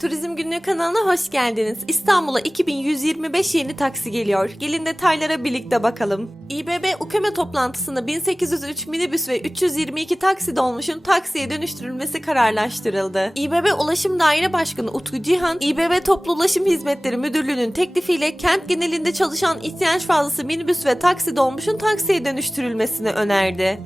Turizm Günlüğü kanalına hoş geldiniz. İstanbul'a 2125 yeni taksi geliyor. Gelin detaylara birlikte bakalım. İBB UKME toplantısında 1803 minibüs ve 322 taksi dolmuşun taksiye dönüştürülmesi kararlaştırıldı. İBB Ulaşım Daire Başkanı Utku Cihan, İBB Toplu Ulaşım Hizmetleri Müdürlüğü'nün teklifiyle kent genelinde çalışan ihtiyaç fazlası minibüs ve taksi dolmuşun taksiye dönüştürülmesini önerdi.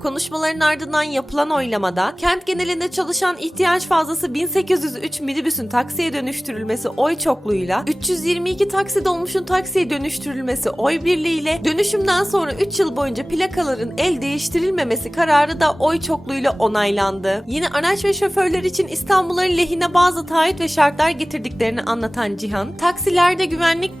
Konuşmaların ardından yapılan oylamada kent genelinde çalışan ihtiyaç fazlası 1803 minibüsün taksiye dönüştürülmesi oy çokluğuyla 322 taksi dolmuşun taksiye dönüştürülmesi oy birliğiyle dönüşümden sonra 3 yıl boyunca plakaların el değiştirilmemesi kararı da oy çokluğuyla onaylandı. Yine araç ve şoförler için İstanbul'un lehine bazı taahhüt ve şartlar getirdiklerini anlatan Cihan, taksilerde güvenlik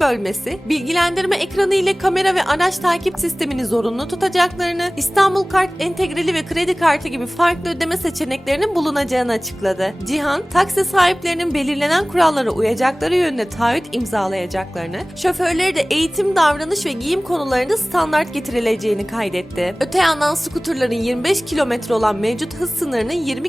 bölmesi, bilgilendirme ekranı ile kamera ve araç takip sistemini zorunlu tutacaklarını, İstanbul Kart entegreli ve kredi kartı gibi farklı ödeme seçeneklerinin bulunacağını açıkladı. Cihan, taksi sahiplerinin belirlenen kurallara uyacakları yönünde taahhüt imzalayacaklarını, şoförleri de eğitim, davranış ve giyim konularında standart getirileceğini kaydetti. Öte yandan skuterların 25 kilometre olan mevcut hız sınırının 20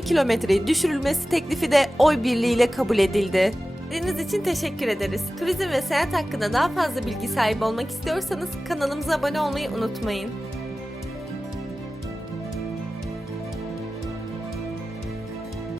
kilometreye düşürülmesi teklifi de oy birliğiyle kabul edildi. Dinlediğiniz için teşekkür ederiz. Turizm ve seyahat hakkında daha fazla bilgi sahibi olmak istiyorsanız kanalımıza abone olmayı unutmayın.